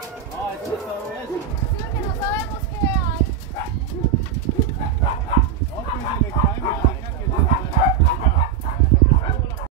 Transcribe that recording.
Oh, it's just a